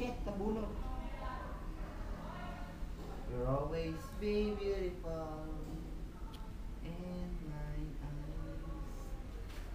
shit, tabulog. You'll always be beautiful in my eyes.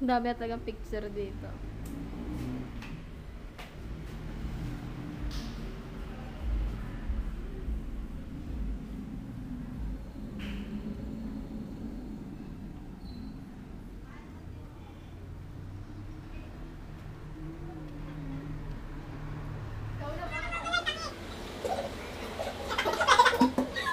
Ang dami at picture dito.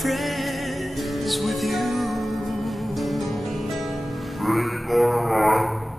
friends with you. Sleep on